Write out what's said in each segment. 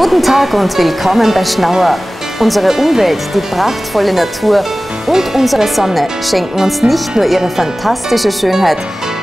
Guten Tag und willkommen bei Schnauer. Unsere Umwelt, die prachtvolle Natur und unsere Sonne schenken uns nicht nur ihre fantastische Schönheit,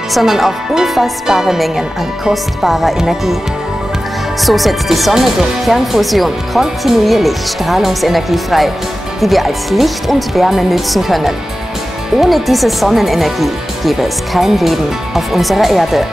sondern auch unfassbare Mengen an kostbarer Energie. So setzt die Sonne durch Kernfusion kontinuierlich Strahlungsenergie frei, die wir als Licht und Wärme nützen können. Ohne diese Sonnenenergie gäbe es kein Leben auf unserer Erde.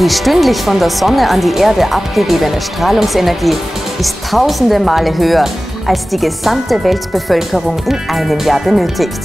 Die stündlich von der Sonne an die Erde abgegebene Strahlungsenergie ist tausende Male höher, als die gesamte Weltbevölkerung in einem Jahr benötigt.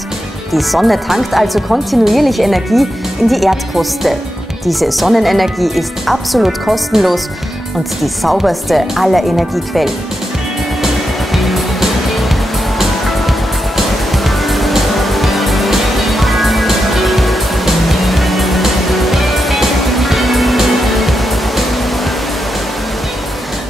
Die Sonne tankt also kontinuierlich Energie in die Erdkruste. Diese Sonnenenergie ist absolut kostenlos und die sauberste aller Energiequellen.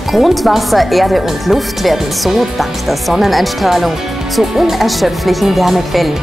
Grundwasser, Erde und Luft werden so dank der Sonneneinstrahlung zu unerschöpflichen Wärmequellen.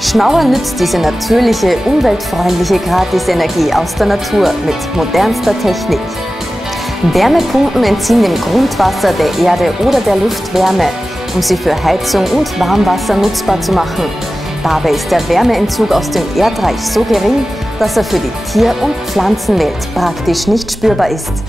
Schnauer nützt diese natürliche, umweltfreundliche Gratisenergie aus der Natur mit modernster Technik. Wärmepumpen entziehen dem Grundwasser der Erde oder der Luft Wärme, um sie für Heizung und Warmwasser nutzbar zu machen. Dabei ist der Wärmeentzug aus dem Erdreich so gering, dass er für die Tier- und Pflanzenwelt praktisch nicht spürbar ist.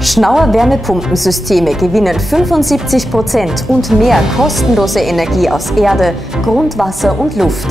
Schnauer Wärmepumpensysteme gewinnen 75 Prozent und mehr kostenlose Energie aus Erde, Grundwasser und Luft.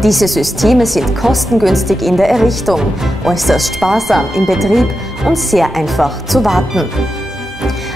Diese Systeme sind kostengünstig in der Errichtung, äußerst sparsam im Betrieb und sehr einfach zu warten.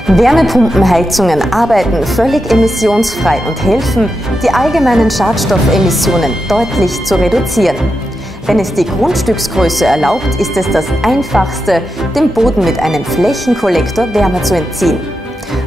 Wärmepumpenheizungen arbeiten völlig emissionsfrei und helfen, die allgemeinen Schadstoffemissionen deutlich zu reduzieren. Wenn es die Grundstücksgröße erlaubt, ist es das Einfachste, dem Boden mit einem Flächenkollektor Wärme zu entziehen.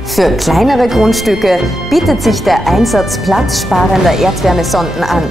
Für kleinere Grundstücke bietet sich der Einsatz platzsparender Erdwärmesonden an.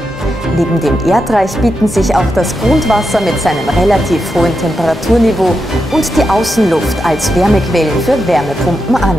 Neben dem Erdreich bieten sich auch das Grundwasser mit seinem relativ hohen Temperaturniveau und die Außenluft als Wärmequellen für Wärmepumpen an.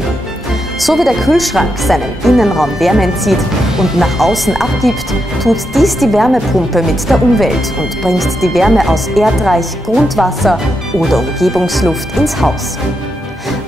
So wie der Kühlschrank seinem Innenraum Wärme entzieht und nach außen abgibt, tut dies die Wärmepumpe mit der Umwelt und bringt die Wärme aus Erdreich, Grundwasser oder Umgebungsluft ins Haus.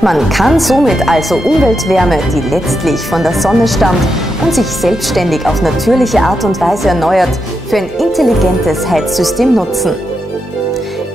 Man kann somit also Umweltwärme, die letztlich von der Sonne stammt und sich selbstständig auf natürliche Art und Weise erneuert, für ein intelligentes Heizsystem nutzen.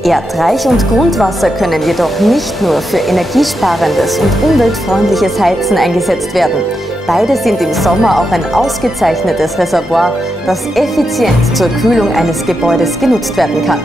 Erdreich und Grundwasser können jedoch nicht nur für energiesparendes und umweltfreundliches Heizen eingesetzt werden. Beide sind im Sommer auch ein ausgezeichnetes Reservoir, das effizient zur Kühlung eines Gebäudes genutzt werden kann.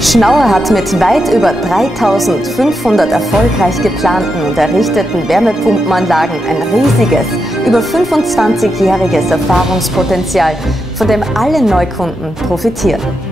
Schnauer hat mit weit über 3500 erfolgreich geplanten und errichteten Wärmepumpenanlagen ein riesiges, über 25-jähriges Erfahrungspotenzial, von dem alle Neukunden profitieren.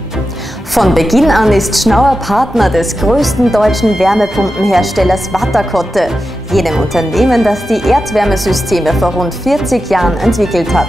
Von Beginn an ist Schnauer Partner des größten deutschen Wärmepumpenherstellers Wattakotte, jenem Unternehmen, das die Erdwärmesysteme vor rund 40 Jahren entwickelt hat.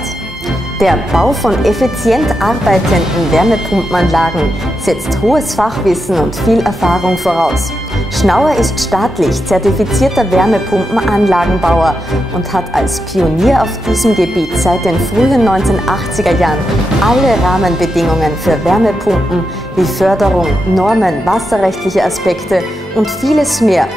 Der Bau von effizient arbeitenden Wärmepumpenanlagen setzt hohes Fachwissen und viel Erfahrung voraus. Schnauer ist staatlich zertifizierter Wärmepumpenanlagenbauer und hat als Pionier auf diesem Gebiet seit den frühen 1980er Jahren alle Rahmenbedingungen für Wärmepumpen wie Förderung, Normen, wasserrechtliche Aspekte und vieles mehr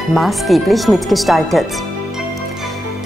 maßgeblich mitgestaltet.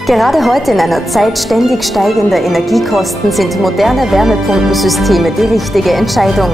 Gerade heute in einer Zeit ständig steigender Energiekosten sind moderne Wärmepumpensysteme die richtige Entscheidung.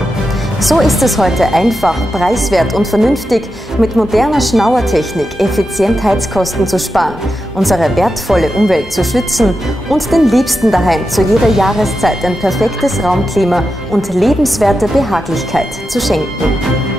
So ist es heute einfach, preiswert und vernünftig mit moderner Schnauertechnik Effizientheitskosten zu sparen, unsere wertvolle Umwelt zu schützen und den Liebsten daheim zu jeder Jahreszeit ein perfektes Raumklima und lebenswerte Behaglichkeit zu schenken.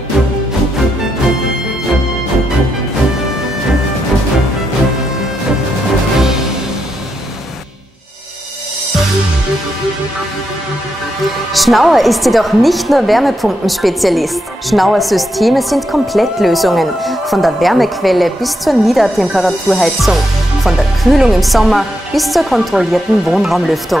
Schnauer ist jedoch nicht nur Wärmepumpenspezialist. Schnauer Systeme sind Komplettlösungen, von der Wärmequelle bis zur Niedertemperaturheizung, von der Kühlung im Sommer bis zur kontrollierten Wohnraumlüftung.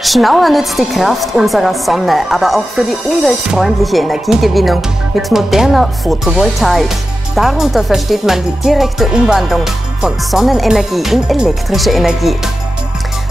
Schnauer nützt die Kraft unserer Sonne, aber auch für die umweltfreundliche Energiegewinnung mit moderner Photovoltaik. Darunter versteht man die direkte Umwandlung von Sonnenenergie in elektrische Energie.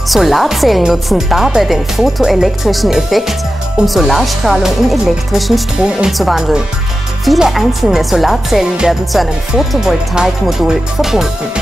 Solarzellen nutzen dabei den photoelektrischen Effekt, um Solarstrahlung in elektrischen Strom umzuwandeln. Viele einzelne Solarzellen werden zu einem Photovoltaikmodul verbunden.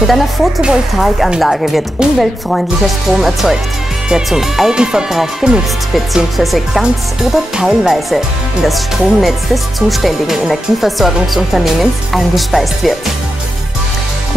Mit einer Photovoltaikanlage wird umweltfreundlicher Strom erzeugt, der zum Eigenverbrauch genutzt bzw. ganz oder teilweise in das Stromnetz des zuständigen Energieversorgungsunternehmens eingespeist wird.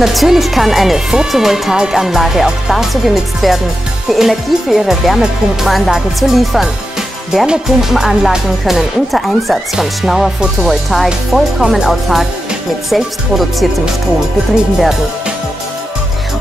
Natürlich kann eine Photovoltaikanlage auch dazu genutzt werden, die Energie für ihre Wärmepumpenanlage zu liefern. Wärmepumpenanlagen können unter Einsatz von Schnauer Photovoltaik vollkommen autark mit selbstproduziertem Strom betrieben werden.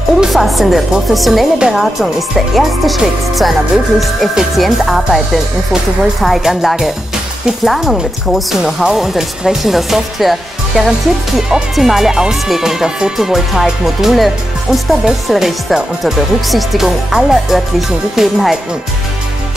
Umfassende professionelle Beratung ist der erste Schritt zu einer möglichst effizient arbeitenden Photovoltaikanlage. Die Planung mit großem Know-how und entsprechender Software garantiert die optimale Auslegung der Photovoltaikmodule und der Wechselrichter unter Berücksichtigung aller örtlichen Gegebenheiten.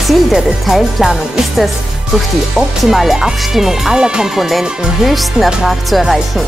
Ziel der Detailplanung ist es, durch die optimale Abstimmung aller Komponenten höchsten Ertrag zu erreichen.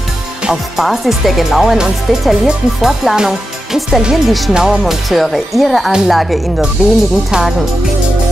Auf Basis der genauen und detaillierten Vorplanung installieren die Schnauer Monteure ihre Anlage in nur wenigen Tagen.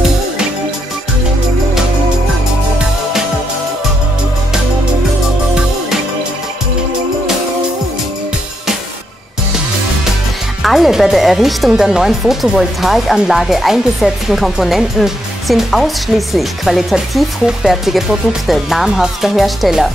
Bei der Errichtung der neuen Photovoltaikanlage eingesetzten Komponenten sind ausschließlich qualitativ hochwertige Produkte namhafter Hersteller.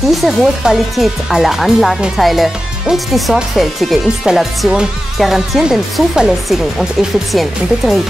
Diese hohe Qualität aller Anlagenteile und die sorgfältige Installation garantieren den zuverlässigen und effizienten Betrieb.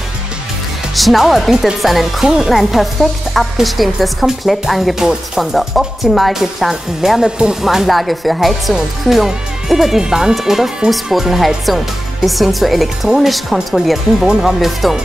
Schnauer bietet seinen Kunden ein perfekt abgestimmtes Komplettangebot von der optimal geplanten Wärmepumpenanlage für Heizung und Kühlung über die Wand- oder Fußbodenheizung bis hin zur elektronisch kontrollierten Wohnraumlüftung.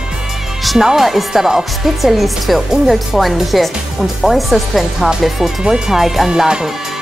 Schnauer ist aber auch Spezialist für umweltfreundliche und äußerst rentable Photovoltaikanlagen.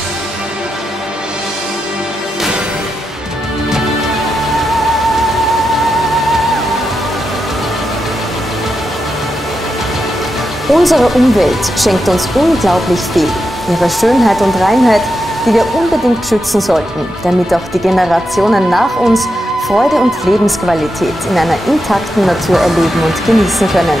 Unsere Umwelt schenkt uns unglaublich viel. Ihre Schönheit und Reinheit, die wir unbedingt schützen sollten, damit auch die Generationen nach uns Freude und Lebensqualität in einer intakten Natur erleben und genießen können.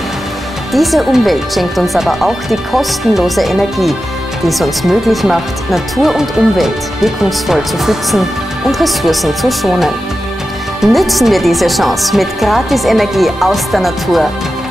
Diese Umwelt schenkt uns aber auch die kostenlose Energie, die es uns möglich macht, Natur und Umwelt wirkungsvoll zu schützen und Ressourcen zu schonen. Nützen wir diese Chance mit Gratis-Energie aus der Natur.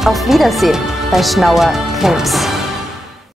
Auf Wiedersehen! Schnauer Krebs.